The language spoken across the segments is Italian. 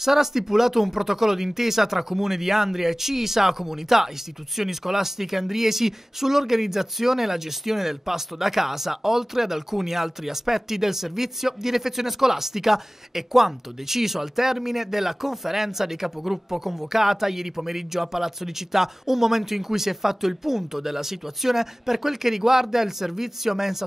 Sarà stipulato un protocollo d'intesa tra Comune di Andria e CISA, comunità, istituzioni scolastiche andriesi, sull'organizzazione e la gestione del pasto da casa, oltre ad alcuni altri aspetti del servizio di refezione scolastica e quanto deciso al termine della conferenza di capogruppo convocata ieri pomeriggio a Palazzo di Città, un momento in cui si è fatto il punto della situazione per quel che riguarda il servizio mensa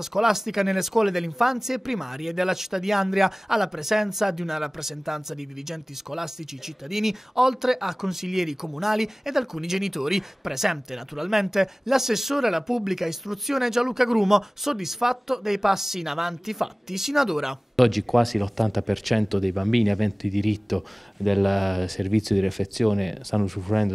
scolastica nelle scuole dell'infanzia e primarie della città di Andria, alla presenza di una rappresentanza di dirigenti scolastici scolastici cittadini, oltre a consiglieri comunali ed alcuni genitori. Presente naturalmente l'assessore alla pubblica istruzione Gianluca Grumo, soddisfatto dei passi in avanti fatti sino ad ora. Oggi quasi l'80% dei bambini aventi diritto del servizio di refezione stanno usufruendo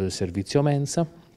del servizio mensa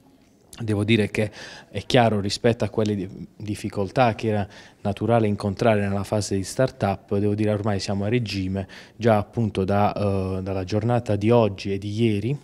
Devo dire che è chiaro rispetto a quelle difficoltà che era naturale incontrare nella fase di start-up, devo dire ormai siamo a regime, già appunto da, uh, dalla giornata di oggi e di ieri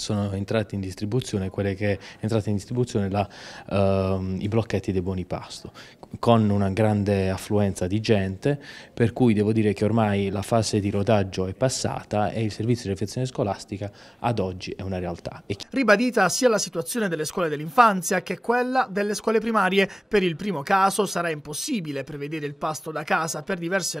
sono entrati in distribuzione quelle che è in distribuzione la, uh, i blocchetti dei buoni pasto con una grande affluenza di gente per cui devo dire che ormai la fase di rodaggio è passata e il servizio di refezione scolastica ad oggi è una realtà. Ribadita sia la situazione delle scuole dell'infanzia che quella delle scuole primarie. Per il primo caso sarà impossibile prevedere il pasto da casa per diverse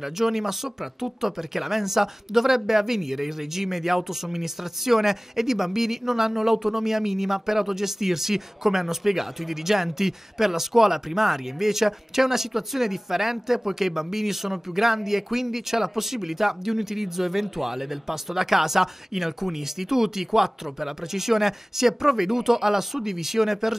ragioni ma soprattutto perché la mensa dovrebbe avvenire in regime di autosomministrazione ed i bambini bambini non hanno l'autonomia minima per autogestirsi, come hanno spiegato i dirigenti. Per la scuola primaria, invece, c'è una situazione differente poiché i bambini sono più grandi e quindi c'è la possibilità di un utilizzo eventuale del pasto da casa. In alcuni istituti, quattro per la precisione, si è provveduto alla suddivisione per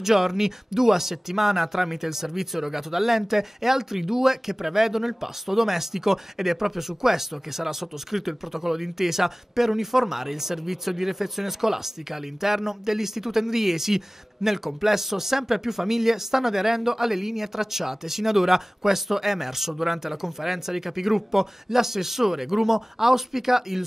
giorni, due a settimana tramite il servizio erogato dall'ente e altri due che prevedono il pasto domestico ed è proprio su questo che sarà sottoscritto il protocollo d'intesa per uniformare il servizio di refezione scolastica scolastica all'interno dell'Istituto Endriesi. Nel complesso sempre più famiglie stanno aderendo alle linee tracciate sino ad ora, questo è emerso durante la conferenza di capigruppo. L'assessore Grumo auspica il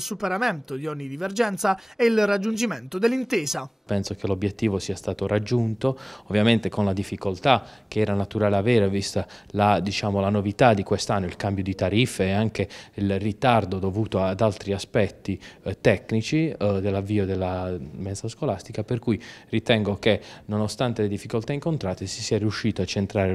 superamento di ogni divergenza e il raggiungimento dell'intesa. Penso che l'obiettivo sia stato raggiunto, ovviamente con la difficoltà che era naturale avere, vista la, diciamo, la novità di quest'anno, il cambio di tariffe e anche il ritardo dovuto ad altri aspetti eh, tecnici eh, dell'avvio della mensa scolastica, per cui ritengo che nonostante le difficoltà incontrate si sia riuscito a centrare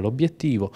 l'obiettivo